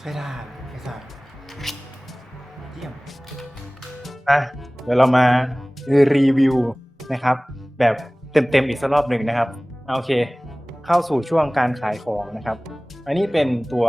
ใส่ได้ไอ้สัตว์เยี่ยมอะเดี๋ยวเรามารีวิวนะครับ แบบเต็มๆอีกสักรอบหนึ่งนะครับโอเค เข้าสู่ช่วงการขายของนะครับ อันนี้เป็นตัว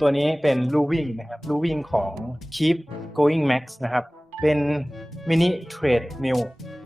ตัวนี้เป็นลูวิ่งนะครับลูวิ่งของ Keep Going Max นะครับ เป็นมินิเทรดมิล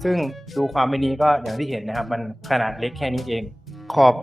ซึ่งดูความมินิก็อย่างที่เห็นนะครับ มันขนาดเล็กแค่นี้เอง ขอบ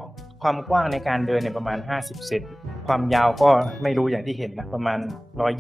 ความกว้างในการเดินเนี่ยประมาณ 50 เซนความยาวก็ไม่รู้อย่างที่เห็นนะประมาณ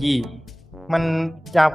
120 มันยาว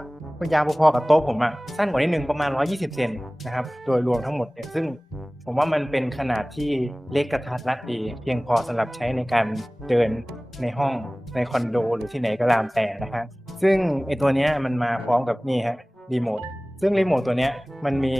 ยาวพอๆกับโต๊ะผมอะสั้นกว่านิดนึงประมาณ 120 เซนนะครับ โดยรวมทั้งหมดเนี่ยซึ่งผมว่ามันเป็นขนาดที่เล็กกระทัดรัดดี เพียงพอสำหรับใช้ในการเดินในห้องในคอนโด หรือที่ไหนก็ตามแต่นะฮะซึ่งไอตัวเนี้ยมันมาพร้อมกับนี่ฮะรีโมท ซึ่งรีโมทตัวนี้มันมี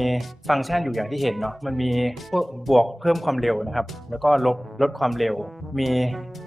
ฟังก์ชันอยู่อย่างที่เห็นเนาะมันมีพวกบวกเพิ่มความเร็วนะครับ แล้วก็ลบลดความเร็ว มี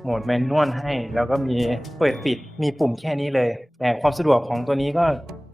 โหมดแมนนวลให้ แล้วก็มีเปิดปิดมีปุ่มแค่นี้เลย แต่ความสะดวกของตัวนี้ก็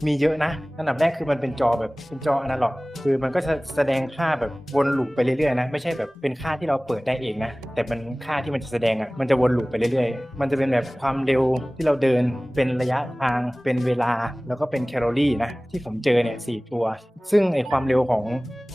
มีเยอะนะ อันดับแรกคือมันเป็นจอแบบเป็นจออนาล็อก คือมันก็จะแสดงค่าแบบวนลูปไปเรื่อยๆนะ ไม่ใช่แบบเป็นค่าที่เราเปิดได้เองนะ แต่มันค่าที่มันจะแสดงอะ มันจะวนลูปไปเรื่อยๆ มันจะเป็นแบบความเร็วที่เราเดิน เป็นระยะทาง เป็นเวลา แล้วก็เป็นแคลอรี่นะ ที่ผมเจอเนี่ยสี่ตัว ซึ่งไอความเร็วของ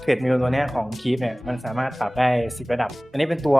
เทรดมิลตัวเนี้ยของคีฟเนี่ย มันสามารถปรับได้ 10 ระดับ อันนี้เป็นตัว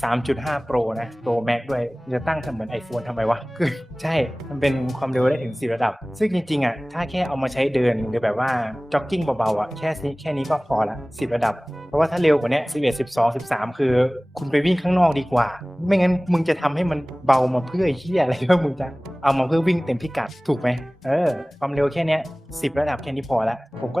3.5 Pro นะ Pro Max ด้วย จะตั้งทำเหมือน iPhone ทำไมวะ คือใช่ มันเป็นความเร็วได้ถึง 10 ระดับ ซึ่งจริงๆอะถ้าแค่เอามาใช้เดินหรือแบบว่าจ็อกกิ้งเบาๆอะแค่นี้แค่นี้ก็พอละ10ระดับ เพราะว่าถ้าเร็วกว่าเนี้ย11 12 13คือ คุณไปวิ่งข้างนอกดีกว่า ไม่งั้นมึงจะทำให้มันเบามาเพื่อเหี้ยอะไรก็มึงจะเอามาเพื่อวิ่งเต็มพิกัดถูกไหมเออ ความเร็วแค่เนี้ย10ระดับแค่นี้พอละผมก็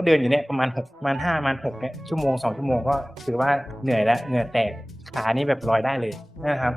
เดินอยู่เนี่ยประมาณ6ประมาณ5ประมาณ6เนี่ยชั่วโมง2ชั่วโมงก็ถือว่าเหนื่อยแล้วเหงื่อแตกขานี่แบบลอยได้เลยนะครับ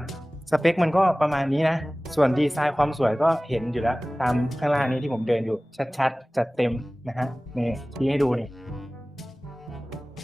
สเปคมันก็ประมาณนี้นะ ส่วนดีไซน์ความสวยก็เห็นอยู่แล้ว ตามข้างล่างนี้ที่ผมเดินอยู่ชัดๆ จัดเต็มนะฮะนี่ชี้ให้ดูนี่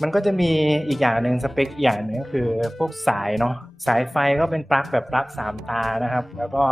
มันก็จะมีอีกอย่างหนึ่งสเปคอีกอย่างหนึ่งก็คือพวกสายเนาะสายไฟก็เป็นปลั๊กแบบปลั๊กสามตานะครับ แล้วก็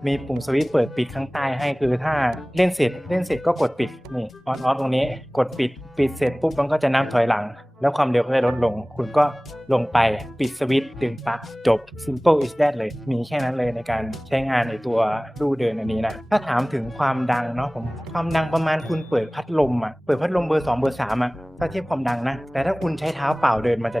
มีปุ่มสวิตช์เปิดปิดข้างใต้ให้คือถ้าเล่นเสร็จ เล่นเสร็จก็กดปิดนี่ออนออฟตรงนี้ กดปิดปิดเสร็จปุ๊บมันก็จะนับถอยหลัง แล้วความเร็วก็จะลดลง คุณก็ลงไปปิดสวิตช์ดึงปลั๊กจบ simple is that เลย มีแค่นั้นเลยในการใช้งานในตัวรูเดินอันนี้นะ ถ้าถามถึงความดังเนาะผมความดังประมาณคุณเปิดพัดลมอะเปิดพัดลมเบอร์ 2 เบอร์ 3อะถ้าเทียบความดังนะ แต่ถ้าคุณใช้เท้าเปล่าเดินมันจะ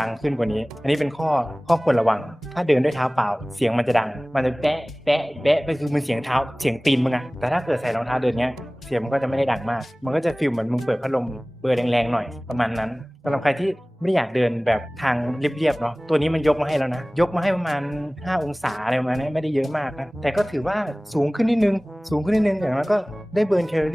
ดังขึ้นกว่านี้ อันนี้เป็นข้อข้อควรระวัง ถ้าเดินด้วยเท้าเปล่า เสียงมันจะดัง มันจะแปะแปะแปะไปคือมันเสียงเท้าเสียงตีนมึงอะแต่ถ้าเกิดใส่รองเท้าเดินเนี้ยเสียงมันก็จะไม่ได้ดังมาก มันก็จะฟีลเหมือนมึงเปิดพัดลมเบอร์แรงๆหน่อยประมาณนั้นสำหรับใครที่ไม่ได้อยากเดินแบบทางเรียบๆเนาะตัวนี้มันยกมาให้แล้วนะ ยกมาให้ประมาณ 5 องศาอะไรประมาณนี้ไม่ได้เยอะมากนะแต่ก็ถือว่าสูงขึ้นนิดนึง สูงขึ้นนิดนึงอย่างน้อยก็ได้เบิร์นแคลอ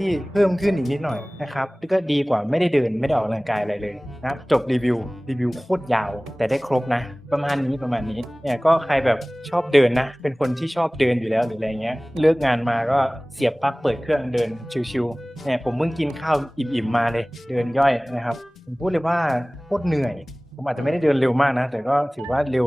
รี่เพิ่มขึ้นอีกนิดหน่อยนะครับก็ดีกว่าไม่ได้เดินไม่ได้ออกกำลังกายอะไรเลยนะจบรีวิวรีวิวโคตรยาว แต่ได้ครบนะ ประมาณนี้ประมาณนี้เนี่ยก็ใครแบบชอบเดินนะ เป็นคนที่ชอบเดินอยู่แล้วหรืออะไรเงี้ยเลิกงานมาก็เสียบปลั๊กเปิดเครื่องเดินชิวๆเนี่ยผมเพิ่งกินข้าวอิ่มๆมาเลย เดินย่อยนะครับผมพูดเลยว่าโคตรเหนื่อย ผมอาจจะไม่ได้เดินเร็วมากนะ แต่ก็ถือว่าเร็ว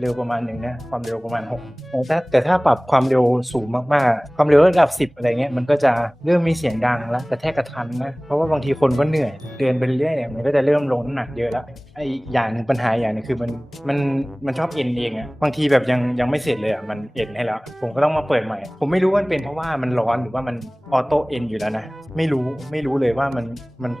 เร็วประมาณหนึ่งนะความเร็วประมาณ6แต่แต่ถ้าปรับความเร็วสูงมากๆ ความเร็วระดับ 10 อะไรเงี้ยมันก็จะเริ่มมีเสียงดังแล้วแต่แทกกระทันนะเพราะว่าบางทีคนก็เหนื่อย เดินไปเรื่อยเนี่ยมันก็จะเริ่มลงน้ำหนักเยอะแล้วไอ้อย่างหนึ่งปัญหาอย่างนึงคือมันมันมันชอบเอ็นเองอะบางทีแบบยังยังไม่เสร็จเลยอะมันเอ็นให้แล้ว ผมก็ต้องมาเปิดใหม่ ผมไม่รู้ว่ามันเป็นเพราะว่ามันร้อนหรือว่ามันออโต้เอ็นอยู่แล้วนะไม่รู้ไม่รู้เลยว่ามันมันเ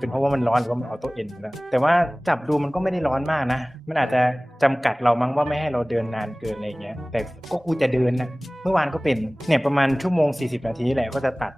ป็นเพราะว่ามันร้อนหรือว่ามันออโต้เอ็นแล้วแต่ว่าจับดูมันก็ไม่ได้ร้อนมากนะ มันอาจจะจำกัดเรามั้งว่าไม่ให้เราเดินนานเกินอะไรเงี้ย แต่ก็กูจะเดินนะ เมื่อวานก็เป็น เนี่ยประมาณชั่วโมง 40 นาทีแหละก็จะตัด